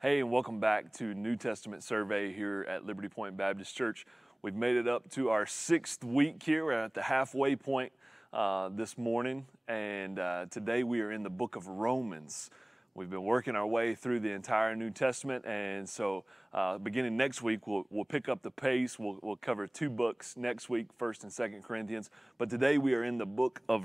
Hey, and welcome back to New Testament Survey here at Liberty Point Baptist Church. We've made it up to our sixth week here. We're at the halfway point uh, this morning, and uh, today we are in the book of Romans. We've been working our way through the entire New Testament, and so uh, beginning next week, we'll, we'll pick up the pace. We'll, we'll cover two books next week, First and Second Corinthians. But today we are in the book of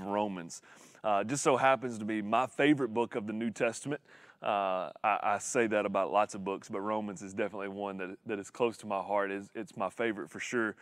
Romans. Uh, just so happens to be my favorite book of the New Testament. Uh, I, I, say that about lots of books, but Romans is definitely one that, that is close to my heart. It's, it's my favorite for sure.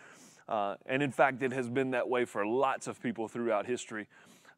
Uh, and in fact, it has been that way for lots of people throughout history.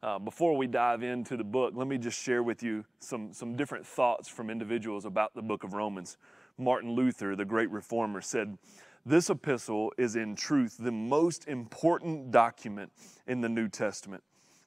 Uh, before we dive into the book, let me just share with you some, some different thoughts from individuals about the book of Romans. Martin Luther, the great reformer, said, This epistle is in truth the most important document in the New Testament,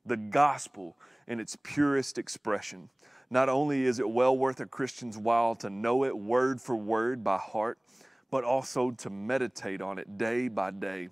the gospel in its purest expression. Not only is it well worth a Christian's while to know it word for word by heart, but also to meditate on it day by day.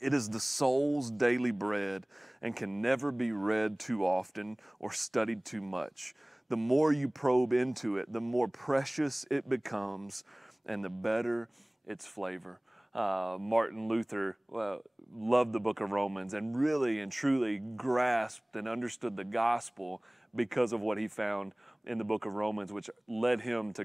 It is the soul's daily bread and can never be read too often or studied too much. The more you probe into it, the more precious it becomes and the better its flavor. Uh, Martin Luther uh, loved the book of Romans and really and truly grasped and understood the gospel because of what he found in the book of Romans, which led him to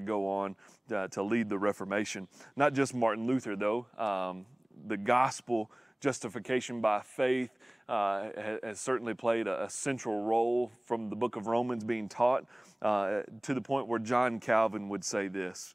go on uh, to lead the Reformation. Not just Martin Luther, though. Um, the gospel, justification by faith, uh, has certainly played a, central role from the book of Romans being taught uh, to the point where John Calvin would say this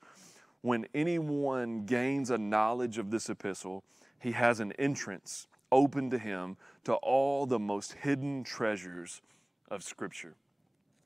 When anyone gains a knowledge of this epistle, he has an entrance open to him to all the most hidden treasures of Scripture.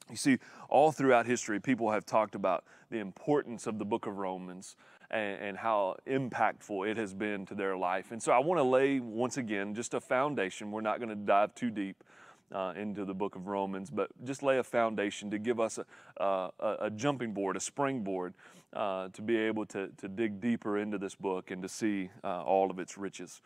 You see, all throughout history, people have talked about the importance of the book of Romans and, and, how impactful it has been to their life. And so I want to lay, once again, just a foundation. We're not going to dive too deep uh, into the book of Romans, but just lay a foundation to give us a, a, a jumping board, a springboard, uh, to be able to, to dig deeper into this book and to see uh, all of its riches.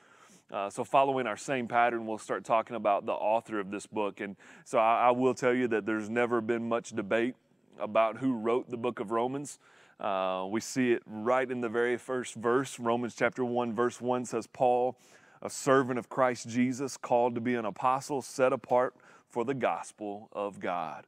Uh, so, following our same pattern, we'll start talking about the author of this book. And so, I, I, will tell you that there's never been much debate about who wrote the book of Romans. Uh, we see it right in the very first verse. Romans chapter 1, verse 1 says, Paul, a servant of Christ Jesus, called to be an apostle, set apart for the gospel of God.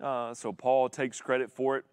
Uh, so, Paul takes credit for it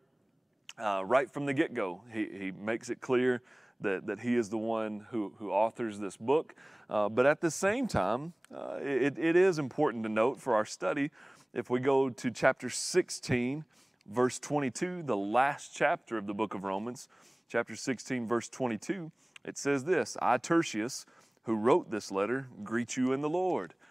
uh, right from the get go. He, he makes it clear that, that he is the one who, who authors this book. Uh, but at the same time, uh, it, it is important to note for our study, if we go to chapter 16, verse 22, the last chapter of the book of Romans, chapter 16, verse 22, it says this I, Tertius, who wrote this letter, greet you in the Lord.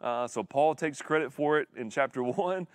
Uh, so Paul takes credit for it in chapter 1,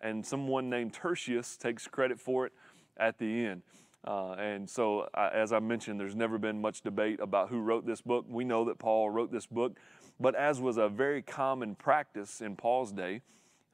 and someone named Tertius takes credit for it at the end. Uh, and so, as I mentioned, there's never been much debate about who wrote this book. We know that Paul wrote this book, but as was a very common practice in Paul's day,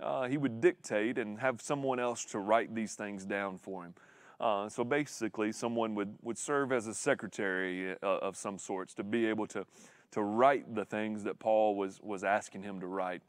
uh, he would dictate and have someone else to write these things down for him. Uh, so basically, someone would, would serve as a secretary uh, of some sorts to be able to, to write the things that Paul was, was asking him to write.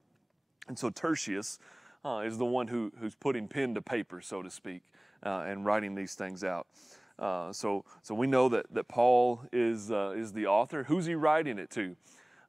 And so Tertius uh, is the one who, who's putting pen to paper, so to speak and writing these things out. Uh, so, so we know that, that Paul is, uh, is the author. Who's he writing it to?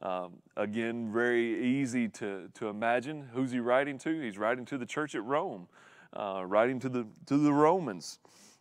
Um, again, very easy to, to imagine. Who's he writing to? He's writing to the church at Rome, uh, writing to the, to the Romans.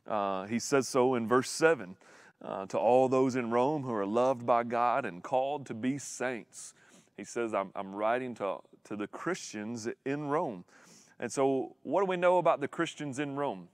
Uh, he says so in verse 7 uh, to all those in Rome who are loved by God and called to be saints. He says, I'm, I'm writing to, to the Christians in Rome. And so, what do we know about the Christians in Rome?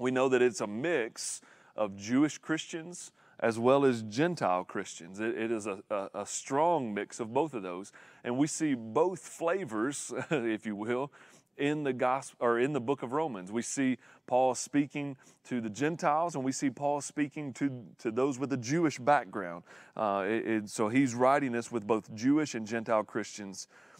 We know that it's a mix of Jewish Christians as well as Gentile Christians. it, it is a, a, a, strong mix of both of those. And we see both flavors, if you will, in the gospel or in the book of Romans. We see Paul speaking to the Gentiles, and we see Paul speaking to, to those with a Jewish background. Uh, it, it, so he's writing this with both Jewish and Gentile Christians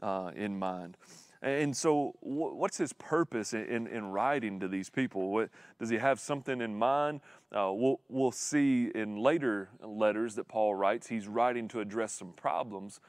uh, in mind. And so, what's his purpose in, in writing to these people? What, does he have something in mind? Uh, we'll, we'll see in later letters that Paul writes, he's writing to address some problems,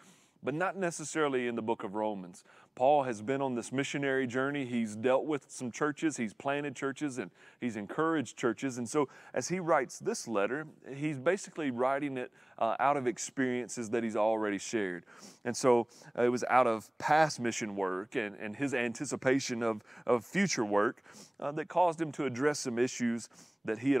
but not necessarily in the book of Romans. Paul has been on this missionary journey. He's dealt with some churches, he's planted churches, and he's encouraged churches. And so, as he writes this letter, he's basically writing it uh, out of experiences that he's already shared. And so, uh, it was out of past mission work and, and his anticipation of, of future work uh, that caused him to address some issues that he had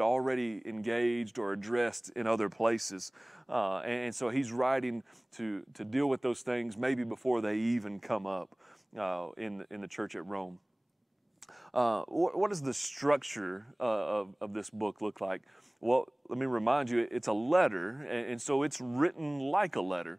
already engaged or addressed in other places. Uh, and, and, so he's writing to, to deal with those things maybe before they even come up uh, in, in the church at Rome. Uh, what, does the structure uh, of, of this book look like? Well, let me remind you, it's a letter, and, and so it's written like a letter.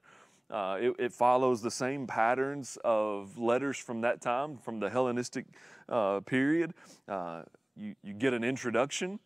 Uh, it, it, follows the same patterns of letters from that time, from the Hellenistic uh, period. Uh, you, you get an introduction,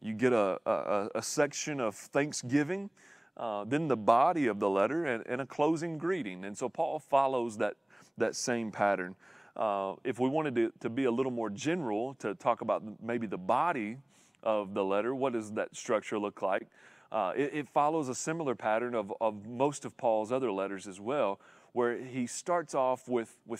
you get a, a, a section of thanksgiving, uh, then the body of the letter, and, and, a closing greeting. And so Paul follows that, that same pattern. Uh, if we wanted to, to be a little more general, to talk about maybe the body of the letter, what does that structure look like? Uh, it, it, follows a similar pattern of, of most of Paul's other letters as well, where he starts off with, with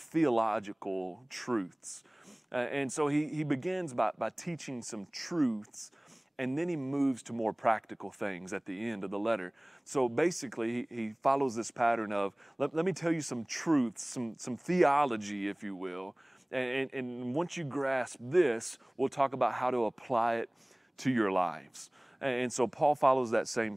theological truths. Uh, and so he, he begins by, by teaching some truths and then he moves to more practical things at the end of the letter. So basically, he, he follows this pattern of let, let, me tell you some truths, some, some theology, if you will. And, and, once you grasp this, we'll talk about how to apply it to your lives. And, and so Paul follows that same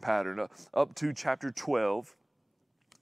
pattern. Uh, up to chapter 12,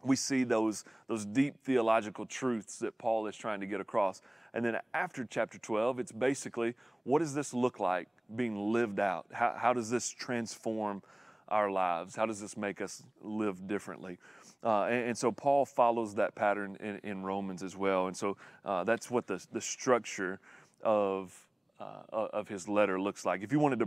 we see those, those deep theological truths that Paul is trying to get across. And then after chapter 12, it's basically what does this look like being lived out? How, how does this transform our lives? How does this make us live differently? Uh, and, and, so Paul follows that pattern in, in Romans as well. And so uh, that's what the, the structure of, uh, of his letter looks like. If you wanted to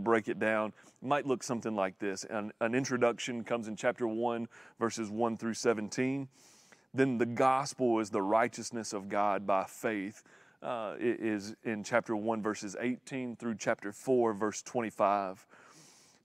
break it down, it might look something like this. An, an introduction comes in chapter 1, verses 1 through 17. Then the gospel is the righteousness of God by faith uh, is in chapter 1, verses 18 through chapter 4, verse 25.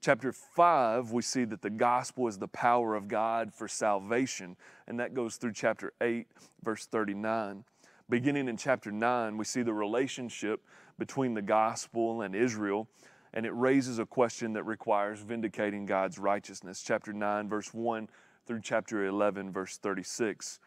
Chapter 5, we see that the gospel is the power of God for salvation, and that goes through chapter 8, verse 39. Beginning in chapter 9, we see the relationship between the gospel and Israel, and it raises a question that requires vindicating God's righteousness. Chapter 9, verse 1 through chapter 11, verse 36.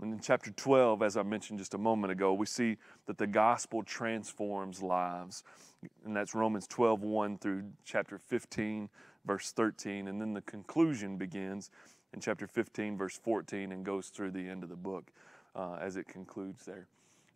And in chapter 12, as I mentioned just a moment ago, we see that the gospel transforms lives. And that's Romans 12, 1 through chapter 15, verse 13. And then the conclusion begins in chapter 15, verse 14, and goes through the end of the book uh, as it concludes there.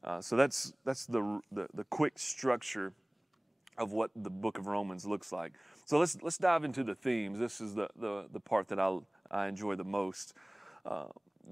Uh, so that's, that's the, the, the quick structure of what the book of Romans looks like. So let's, let's dive into the themes. This is the, the, the part that I, I enjoy the most. Uh,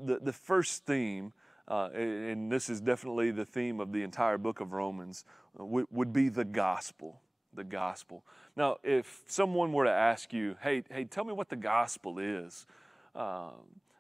the, the first theme, uh, and this is definitely the theme of the entire book of Romans, uh, would, would be the gospel. The gospel. Now, if someone were to ask you, hey, hey, tell me what the gospel is, uh,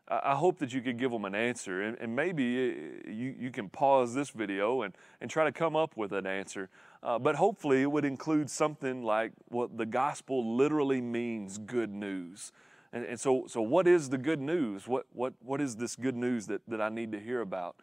I hope that you could give them an answer. And, and, maybe uh, you, you can pause this video and, and try to come up with an answer. Uh, but hopefully, it would include something like what the gospel literally means good news. And, and so, so what is the good news? What, what, what is this good news that, that I need to hear about?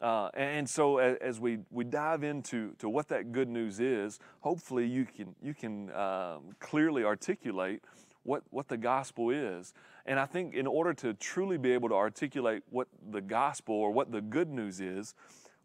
Uh, and so as, as, we, we dive into to what that good news is, hopefully you can, you can um, clearly articulate what, what the gospel is. And I think in order to truly be able to articulate what the gospel or what the good news is,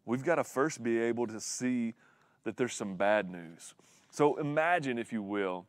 we've got to first be able to see that there's some bad news. So imagine, if you will,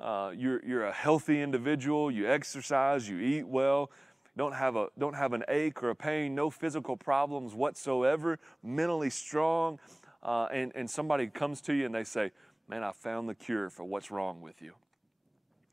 uh, you're, you're a healthy individual, you exercise, you eat well, don't have, a, don't have an ache or a pain, no physical problems whatsoever, mentally strong, uh, and, and somebody comes to you and they say, Man, I found the cure for what's wrong with you.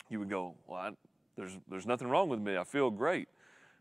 You would go, Well, I, there's, there's nothing wrong with me. I feel great.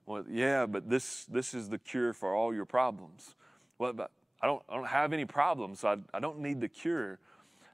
Well, yeah, but this, this is the cure for all your problems. Well, but I don't, I don't have any problems, so I, I don't need the cure.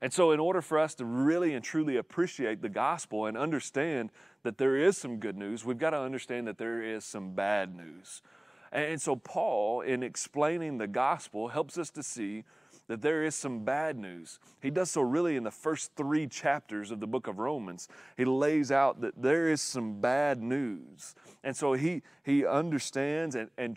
And so, in order for us to really and truly appreciate the gospel and understand that there is some good news, we've got to understand that there is some bad news. And so, Paul, in explaining the gospel, helps us to see that there is some bad news. He does so really in the first three chapters of the book of Romans. He lays out that there is some bad news. And so he, he understands and, and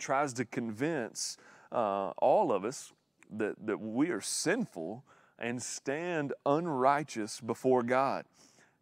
tries to convince uh, all of us that, that we are sinful and stand unrighteous before God.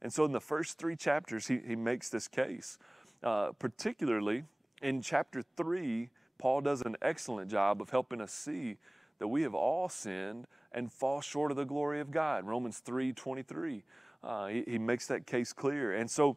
And so in the first three chapters, he, he makes this case. Uh, particularly in chapter three, Paul does an excellent job of helping us see that we have all sinned and fall short of the glory of God. Romans 3 23. Uh, he, he makes that case clear. And so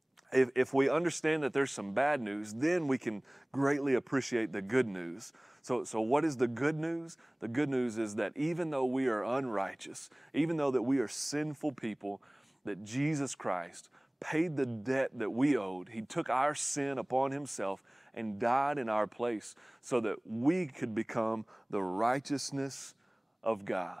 if, if we understand that there's some bad news, then we can greatly appreciate the good news. So, so what is the good news? The good news is that even though we are unrighteous, even though that we are sinful people, that Jesus Christ paid the debt that we owed. He took our sin upon himself and died in our place so that we could become the righteousness of God.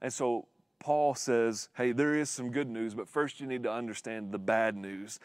And so Paul says, hey, there is some good news, but first you need to understand the bad news.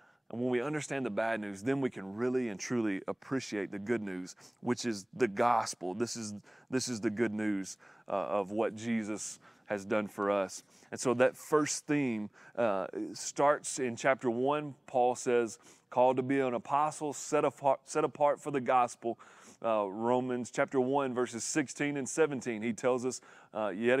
And when we understand the bad news, then we can really and truly appreciate the good news, which is the gospel. This is, this is the good news uh, of what Jesus has done for us. And so that first theme uh, starts in chapter one. Paul says, called to be an apostle, set apart, set apart for the gospel. Uh, Romans chapter 1, verses 16 and 17, he tells us uh, yet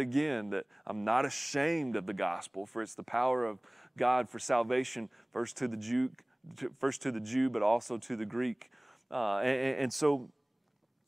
again that I'm not ashamed of the gospel, for it's the power of God for salvation, first to the Jew, first to the Jew, but also to the Greek. Uh, and, and, so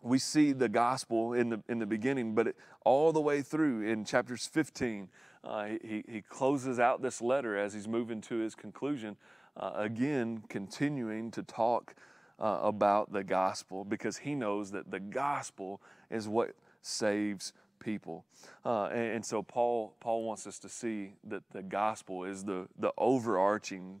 we see the gospel in the in the beginning, but it, all the way through in chapters 15, uh, he, he closes out this letter as he's moving to his conclusion, uh, again, continuing to talk uh, about the gospel because he knows that the gospel is what saves people. Uh, and, and, so Paul, Paul wants us to see that the gospel is the, the overarching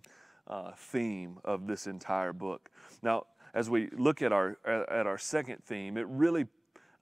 uh, theme of this entire book. Now, as we look at our, at our second theme, it really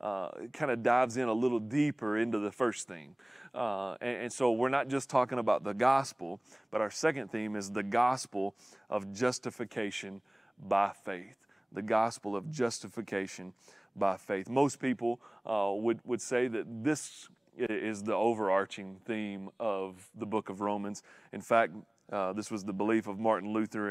uh, kind of dives in a little deeper into the first theme. Uh, and, and, so we're not just talking about the gospel, but our second theme is the gospel of justification by faith. The gospel of justification by faith. Most people uh, would, would say that this is the overarching theme of the book of Romans. In fact, uh, this was the belief of Martin Luther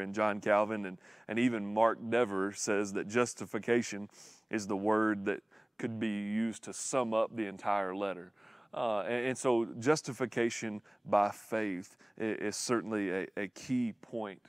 and John Calvin, and, and even Mark Dever says that justification is the word that could be used to sum up the entire letter. Uh, and, and, so, justification by faith is, certainly a, a, key point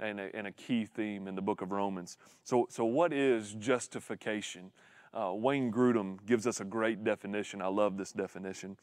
and a, and a, key theme in the book of Romans. So, so what is justification? Uh, Wayne Grudem gives us a great definition. I love this definition.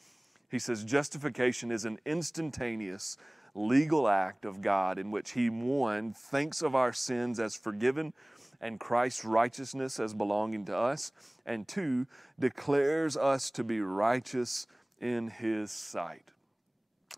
He says, Justification is an instantaneous legal act of God in which He, one, thinks of our sins as forgiven and Christ's righteousness as belonging to us, and two, declares us to be righteous in His sight.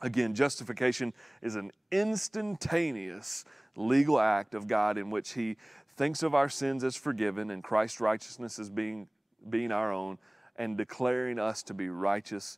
Again, justification is an instantaneous legal act of God in which He thinks of our sins as forgiven and Christ's righteousness as being, being our own, and declaring us to be righteous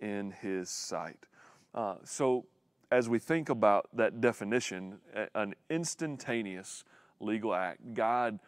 in His sight. Uh, so, as we think about that definition, an instantaneous legal act. God,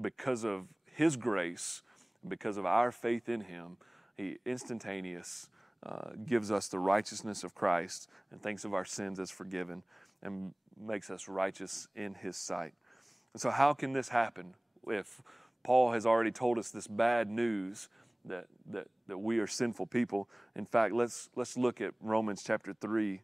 because of His grace, because of our faith in Him, He instantaneous uh, gives us the righteousness of Christ and thinks of our sins as forgiven and makes us righteous in His sight. So, how can this happen if Paul has already told us this bad news that, that, that we are sinful people? In fact, let's, let's look at Romans chapter 3,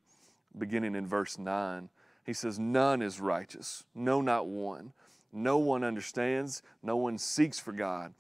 beginning in verse 9. He says, None is righteous, no, not one. No one understands, no one seeks for God.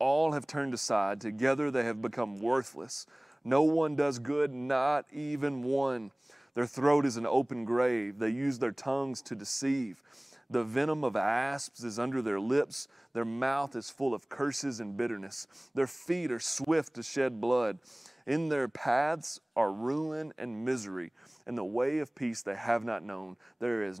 All have turned aside, together they have become worthless. No one does good, not even one. Their throat is an open grave, they use their tongues to deceive. The venom of asps is under their lips. Their mouth is full of curses and bitterness. Their feet are swift to shed blood. In their paths are ruin and misery and the way of peace they have not known. There is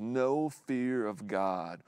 no fear of God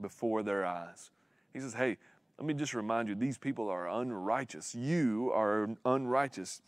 before their eyes. He says, Hey, let me just remind you, these people are unrighteous. You are unrighteous.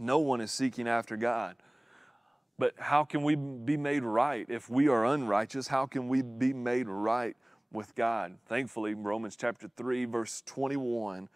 No one is seeking after God. But how can we be made right if we are unrighteous? How can we be made right with God? Thankfully, Romans chapter 3, verse 21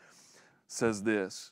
says this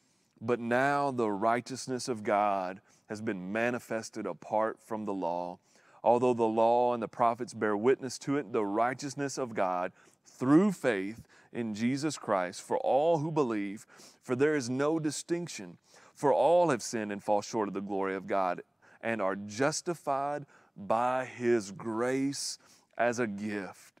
But now the righteousness of God has been manifested apart from the law, although the law and the prophets bear witness to it, the righteousness of God through faith in Jesus Christ for all who believe, for there is no distinction. For all have sinned and fall short of the glory of God and are justified by his grace as a gift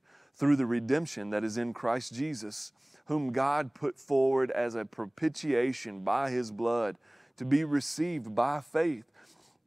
through the redemption that is in Christ Jesus, whom God put forward as a propitiation by his blood to be received by faith.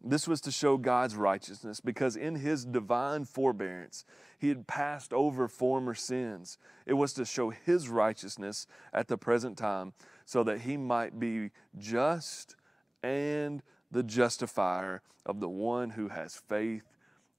This was to show God's righteousness because in his divine forbearance, he had passed over former sins. It was to show his righteousness at the present time so that he might be just and the justifier of the one who has faith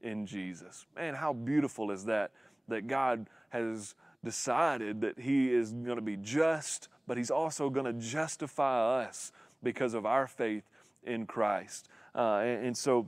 in Jesus. Man, how beautiful is that? That God has decided that he is going to be just, but he's also going to justify us because of our faith in Christ. Uh, and, and so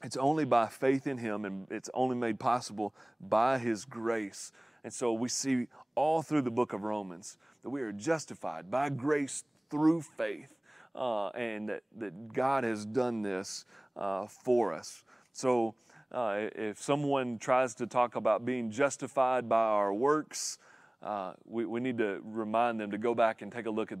it's only by faith in Him, and it's only made possible by His grace. And so we see all through the book of Romans that we are justified by grace through faith, uh, and that, that God has done this uh, for us. So uh, if someone tries to talk about being justified by our works, uh, we, we need to remind them to go back and take a look at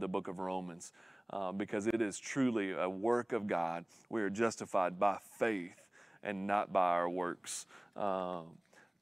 the book of Romans uh, because it is truly a work of God. We are justified by faith and not by our works. Um,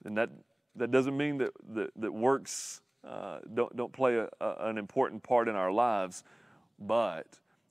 and that, that doesn't mean that, that, that works uh, don't, don't play a, a, an important part in our lives, but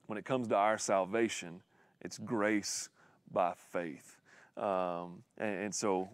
when it comes to our salvation, it's grace by faith. Um, and, and, so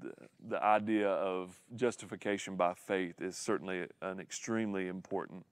the, the idea of justification by faith is certainly an extremely important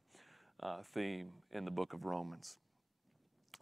uh, theme in the book of Romans.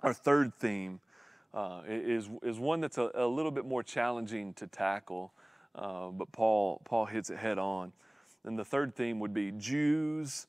Our third theme uh, is, is one that's a, a, little bit more challenging to tackle, uh, but Paul, Paul hits it head on. And the third theme would be Jews,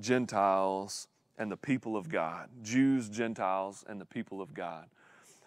Gentiles, and the people of God. Jews, Gentiles, and the people of God.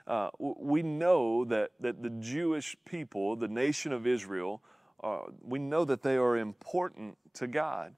Uh, we know that, that the Jewish people, the nation of Israel, uh, we know that they are important to God.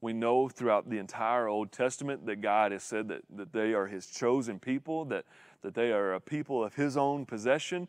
We know throughout the entire Old Testament that God has said that, that they are His chosen people, that, that they are a people of His own possession.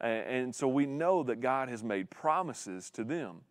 And, and so we know that God has made promises to them.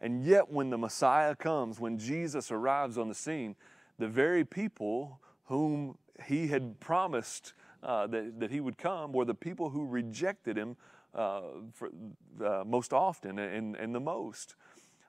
And yet, when the Messiah comes, when Jesus arrives on the scene, the very people whom He had promised uh, that, that He would come were the people who rejected Him uh, for, uh, most often and, and the most.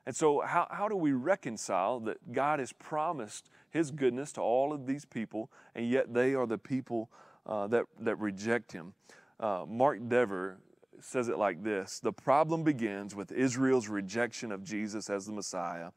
And so, how, how do we reconcile that God has promised His goodness to all of these people, and yet they are the people uh, that, that reject Him? Uh, Mark Dever says it like this The problem begins with Israel's rejection of Jesus as the Messiah.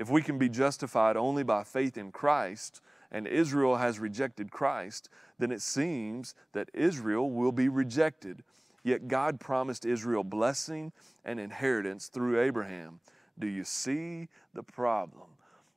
If we can be justified only by faith in Christ, and Israel has rejected Christ, then it seems that Israel will be rejected. Yet God promised Israel blessing and inheritance through Abraham. Do you see the problem?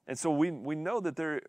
And so we, we know that there,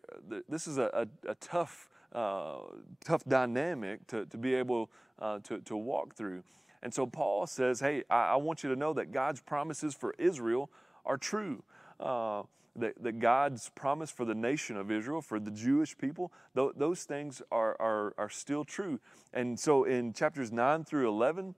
this is a, a, a tough, uh, tough dynamic to, to be able uh, to, to walk through. And so Paul says, hey, I, I, want you to know that God's promises for Israel are true. Uh, that, that, God's promise for the nation of Israel, for the Jewish people, th- those things are, are, are still true. And so in chapters 9 through 11,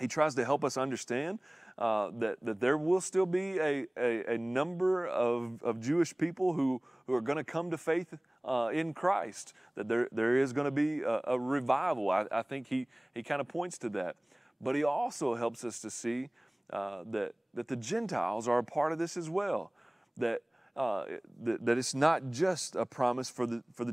he tries to help us understand uh, that, that there will still be a, a, a number of, of Jewish people who, who are going to come to faith uh, in Christ, that there, there is going to be a, a revival. I, I, think he, he kind of points to that. But he also helps us to see uh, that, that the Gentiles are a part of this as well, that, uh, that, that it's not just a promise for the, for the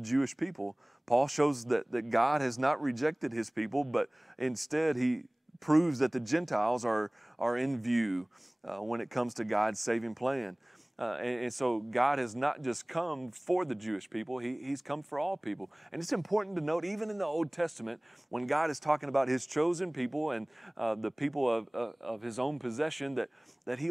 Jewish people. Paul shows that, that God has not rejected his people, but instead he, proves that the Gentiles are, are in view uh, when it comes to God's saving plan. Uh, and, and, so God has not just come for the Jewish people, he, He's come for all people. And it's important to note, even in the Old Testament, when God is talking about His chosen people and uh, the people of, uh, of His own possession, that, that He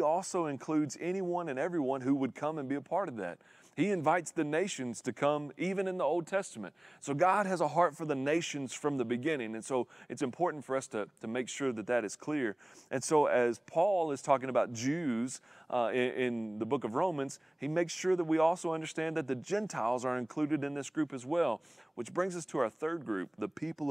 also includes anyone and everyone who would come and be a part of that. He invites the nations to come even in the Old Testament. So God has a heart for the nations from the beginning. And so it's important for us to, to make sure that that is clear. And so as Paul is talking about Jews uh, in, in the book of Romans, he makes sure that we also understand that the Gentiles are included in this group as well, which brings us to our third group, the people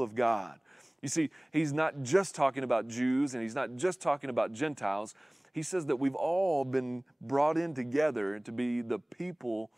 of God. You see, he's not just talking about Jews and he's not just talking about Gentiles. He says that we've all been brought in together to be the people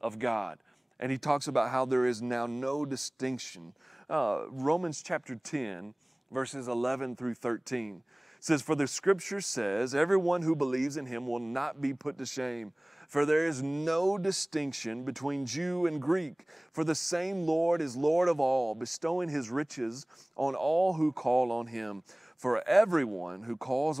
of God. And he talks about how there is now no distinction. Uh, Romans chapter 10, verses 11 through 13 says, For the scripture says, everyone who believes in him will not be put to shame. For there is no distinction between Jew and Greek, for the same Lord is Lord of all, bestowing his riches on all who call on him. For everyone who calls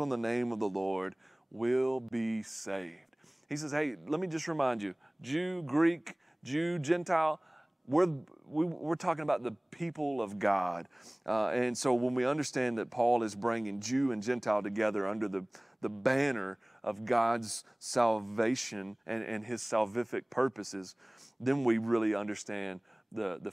on the name of the Lord will be saved. He says, Hey, let me just remind you Jew, Greek, Jew, Gentile, we're, we, are talking about the people of God. Uh, and so when we understand that Paul is bringing Jew and Gentile together under the, the banner of God's salvation and, and his salvific purposes, then we really understand the, the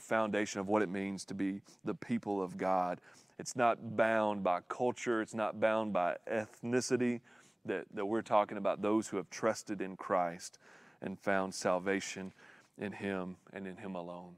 foundation of what it means to be the people of God. It's not bound by culture, it's not bound by ethnicity, that, that we're talking about those who have trusted in Christ and found salvation in Him and in Him alone.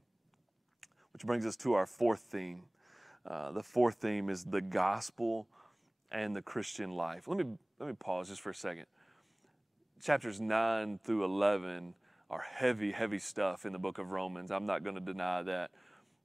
Which brings us to our fourth theme. Uh, the fourth theme is the gospel and the Christian life. Let me, let me pause just for a second. Chapters 9 through 11 are heavy, heavy stuff in the book of Romans. I'm not going to deny that.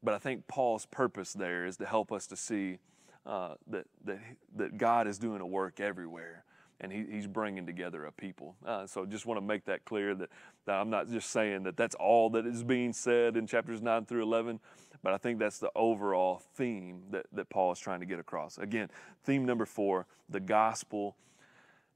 But I think Paul's purpose there is to help us to see uh, that, that, that God is doing a work everywhere and he, he's bringing together a people. Uh, so just want to make that clear that, that I'm not just saying that that's all that is being said in chapters 9 through 11, but I think that's the overall theme that, that Paul is trying to get across. Again, theme number four the gospel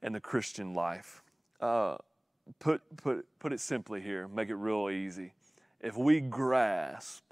and the Christian life. Uh, put, put, put it simply here, make it real easy. If we grasp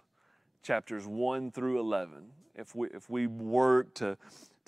chapters 1 through 11, if we, if we work to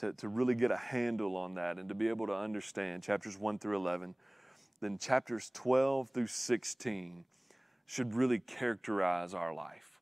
to, to really get a handle on that and to be able to understand chapters 1 through 11, then chapters 12 through 16 should really characterize our life.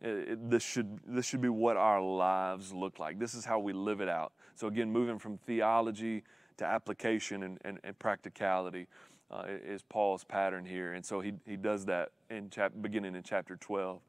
It, it, this, should, this should be what our lives look like. This is how we live it out. So, again, moving from theology to application and, and, and practicality uh, is Paul's pattern here. And so he, he does that in chap- beginning in chapter 12.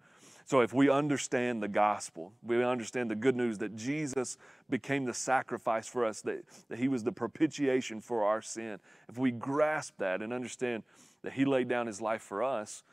So if we understand the gospel, we understand the good news that Jesus became the sacrifice for us, that, that he was the propitiation for our sin, if we grasp that and understand that he laid down his life for us,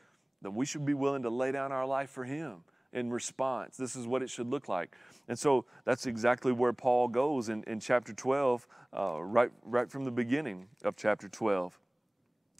then we should be willing to lay down our life for him in response. This is what it should look like. And so that's exactly where Paul goes in, in chapter 12, uh, right, right from the beginning of chapter 12.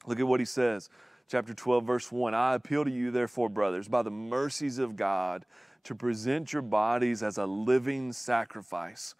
Look at what he says chapter 12, verse 1 I appeal to you, therefore, brothers, by the mercies of God, to present your bodies as a living sacrifice,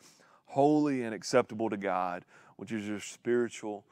holy and acceptable to God, which is your spiritual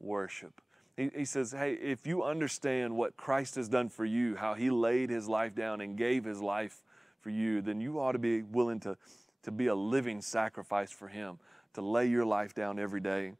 worship. He, he says, Hey, if you understand what Christ has done for you, how he laid his life down and gave his life for you, then you ought to be willing to, to be a living sacrifice for him, to lay your life down every day.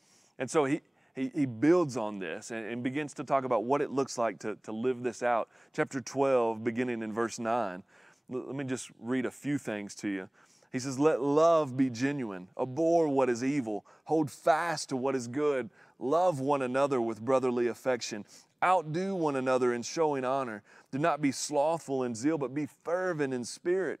And so he, he, he builds on this and, and begins to talk about what it looks like to, to live this out. Chapter 12, beginning in verse 9. Let me just read a few things to you. He says, Let love be genuine, abhor what is evil, hold fast to what is good, love one another with brotherly affection, Outdo one another in showing honor. Do not be slothful in zeal, but be fervent in spirit.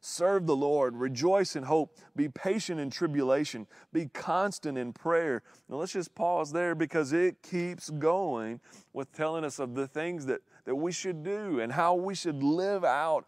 Serve the Lord. Rejoice in hope. Be patient in tribulation. Be constant in prayer. Now let's just pause there because it keeps going with telling us of the things that, that we should do and how we should live out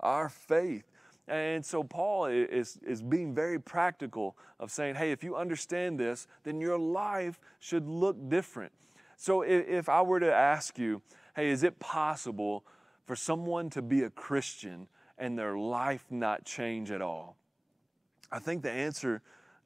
our faith. And so Paul is, is being very practical of saying, hey, if you understand this, then your life should look different. So if, I were to ask you, hey, is it possible for someone to be a Christian and their life not change at all? I think the answer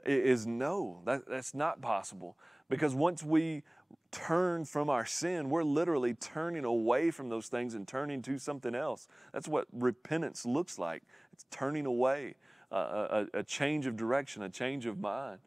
is no, that, that's not possible. Because once we turn from our sin, we're literally turning away from those things and turning to something else. That's what repentance looks like it's turning away, uh, a, a change of direction, a change of mind.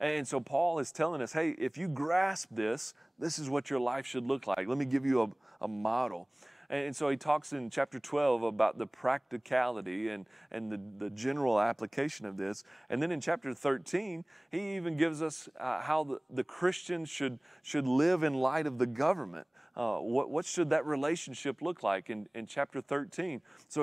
And so Paul is telling us, hey, if you grasp this, this is what your life should look like. Let me give you a, a model. And so he talks in chapter 12 about the practicality and, and the, the general application of this. And then in chapter 13, he even gives us uh, how the, the Christians should, should live in light of the government. Uh, what, what should that relationship look like in, in chapter 13? So,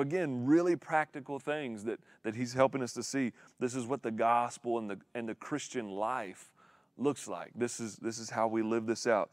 again, really practical things that, that he's helping us to see. This is what the gospel and the, and the Christian life looks like. This is, this is how we live this out.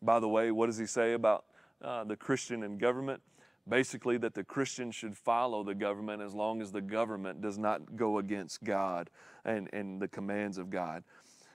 By the way, what does he say about uh, the Christian and government? Basically, that the Christian should follow the government as long as the government does not go against God and, and the commands of God.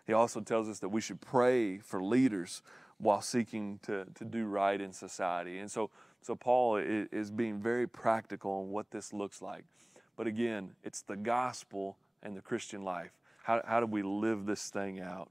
He also tells us that we should pray for leaders while seeking to, to do right in society. And so, so Paul is, is being very practical on what this looks like. But again, it's the gospel and the Christian life. How, how do we live this thing out?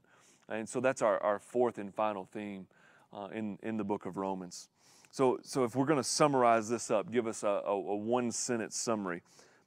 And so that's our, our fourth and final theme uh, in, in the book of Romans. So, so if we're going to summarize this up, give us a, a, a, one sentence summary.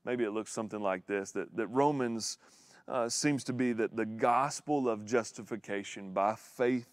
Maybe it looks something like this that, that Romans uh, seems to be that the gospel of justification by faith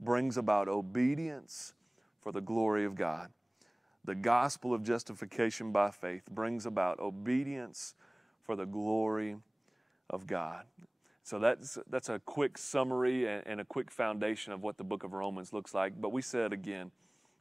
brings about obedience for the glory of God. The gospel of justification by faith brings about obedience for the glory of God. So that's, that's a quick summary and, and, a quick foundation of what the book of Romans looks like. But we said again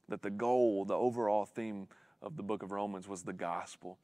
that the goal, the overall theme of the book of Romans was the gospel.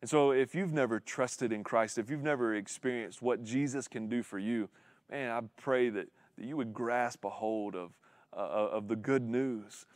And so if you've never trusted in Christ, if you've never experienced what Jesus can do for you, man, I pray that, that you would grasp a hold of, uh, of the good news,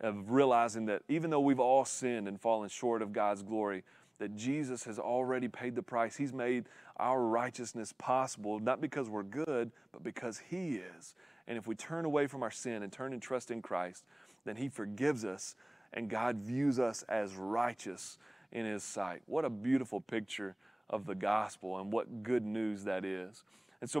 of realizing that even though we've all sinned and fallen short of God's glory, that Jesus has already paid the price. He's made our righteousness possible, not because we're good, but because He is. And if we turn away from our sin and turn and trust in Christ, then He forgives us, and God views us as righteous in His sight. What a beautiful picture of the gospel and what good news that is. And so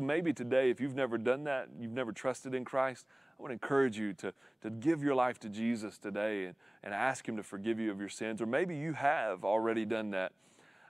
maybe today, if you've never done that, you've never trusted in Christ, I want to encourage you to, to give your life to Jesus today and, and ask Him to forgive you of your sins. Or maybe you have already done that.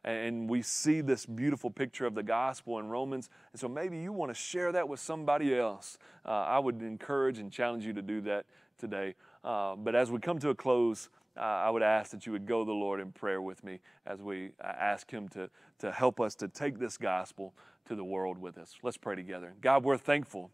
And we see this beautiful picture of the gospel in Romans. And so maybe you want to share that with somebody else. Uh, I would encourage and challenge you to do that today. Uh, but as we come to a close, uh, I would ask that you would go to the Lord in prayer with me as we uh, ask Him to, to help us to take this gospel to the world with us. Let's pray together. God, we're thankful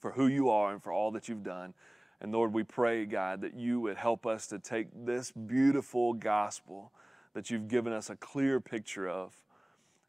for who you are and for all that you've done. And Lord, we pray, God, that you would help us to take this beautiful gospel that you've given us a clear picture of.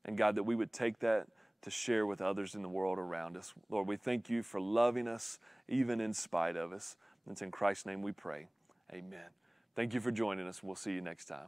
And God, that we would take that to share with others in the world around us. Lord, we thank you for loving us even in spite of us. And it's in Christ's name we pray. Amen. Thank you for joining us. We'll see you next time.